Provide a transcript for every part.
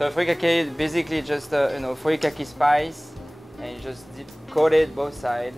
So furikake is basically just uh, you know furikake spice, and you just dip, coat it both sides.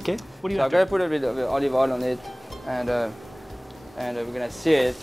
Okay. What do you So I'm gonna put a bit of olive oil on it, and uh, and uh, we're gonna sear it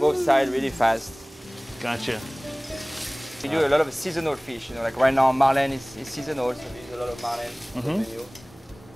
both sides really fast. Gotcha. We do a lot of seasonal fish, you know, like right now marlin is, is seasonal, so we use a lot of marlin on the Mhm. menu.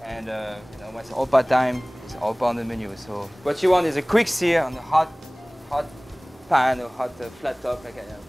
And uh, you know, when it's opah time, it's opah on the menu. So what you want is a quick sear on the hot, hot pan or hot uh, flat top like am.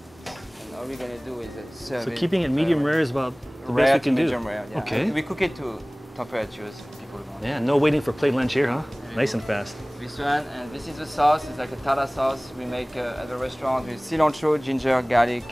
And all we're gonna do is uh, serve So it, keeping it uh, medium rare is about the rare best we can do. medium rare. Yeah. Okay. And we cook it to temperatures people want. Yeah, no waiting for plate lunch here, huh? Nice and fast. This one, and this is the sauce. It's like a tartar sauce we make uh, at the restaurant with cilantro, ginger, garlic,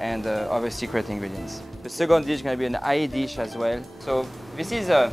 and uh, other secret ingredients. The second dish is going to be an ahi dish as well. So this is a,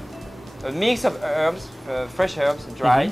a mix of herbs, uh, fresh herbs, dry,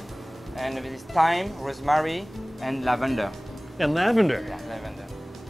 and this is thyme, rosemary, and lavender. And lavender. Yeah, lavender.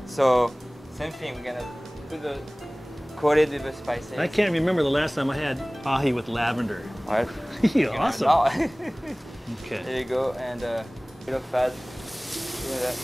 So same thing. We're gonna put the coat it with the spices. I can't remember the last time I had ahi with lavender. Right. awesome. Okay. There you go, and uh, a bit of fat. Give it a-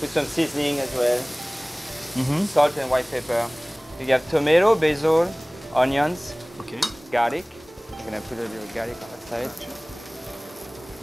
Put some seasoning as well. Mm-hmm. Salt and white pepper. You have tomato, basil, onions, Okay. garlic. I'm gonna put a little garlic on the side.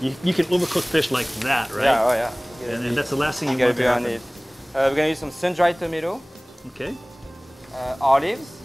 You, you can overcook fish like that, right? Yeah, oh yeah. And, and that's the last thing you want to be on it. Uh, we're gonna use some sun-dried tomato, Okay. uh, olives,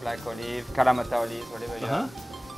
black olive, kalamata olives, whatever you Uh-huh. have.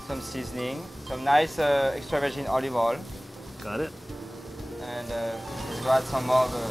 Some seasoning, some nice uh, extra virgin olive oil. Got it. and uh, let's add some more of the,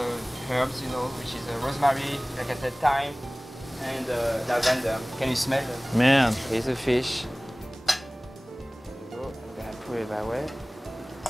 the herbs, you know, which is uh, rosemary, like I said, thyme, and uh, lavender. Can you smell it? Man, Here's the fish. There you go. I'm gonna put it that way.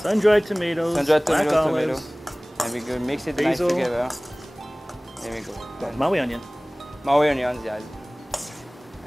Sun-dried tomatoes, Sun-dried black tomato, tomato. olives, And we go mix it Basil. nice together. There we go. Done. Maui onion. Maui onions, yeah.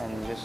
And just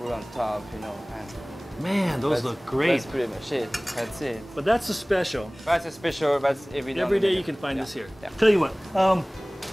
put on top, you know. And Man, those that's- look great. That's pretty much it. That's it. But that's a special. That's a special. That's every day. on Every the you can find Yeah. this here. Yeah. Tell you what, um,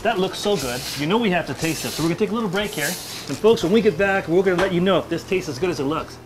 that looks so good. You know we have to taste it. So we're gonna take a little break here. And folks, when we get back, we're gonna let you know if this tastes as good as it looks.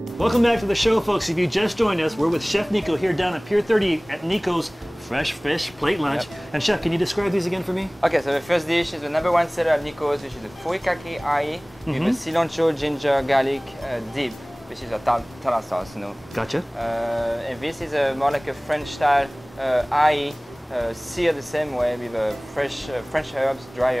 Welcome back to the show, folks. If you just joined us, we're with Chef Nico here down at Pier 30 at Nico's Fresh Fish Plate Lunch. Yep. And Chef, can you describe these again for me? Okay, so the first dish is the number one seller at Nico's, which is the furikake ahi with the cilantro, ginger, garlic uh, dip, which is a tar- tartar sauce, you know. Gotcha. Uh, and this is a, more like a French style uh, ahi, uh, seared the same way with uh, fresh uh, French herbs, dry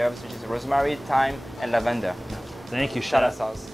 herbs, which is rosemary, thyme, and lavender. Thank you, Tartar Chef. sauce.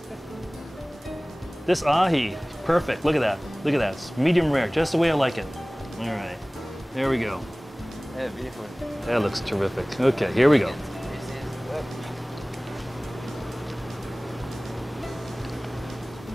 This ahi, perfect. Look at that. Look at that. It's medium rare, just the way I like it. All right, there we go. Yeah, beautiful. That looks terrific. Okay, here we go.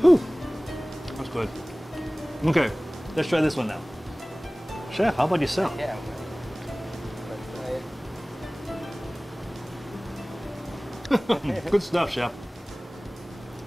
Whew. That's good. Okay, let's try this one now. Chef, how about yourself? yeah. Good stuff, Chef.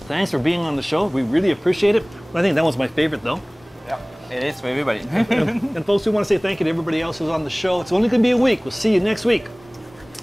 Thanks for being on the show. We really appreciate it. I think that was my favorite, though. Yeah, it is for everybody. And folks, we want to say thank you to everybody else who's on the show. It's only going to be a week. We'll see you next week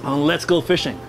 on Let's Go Fishing.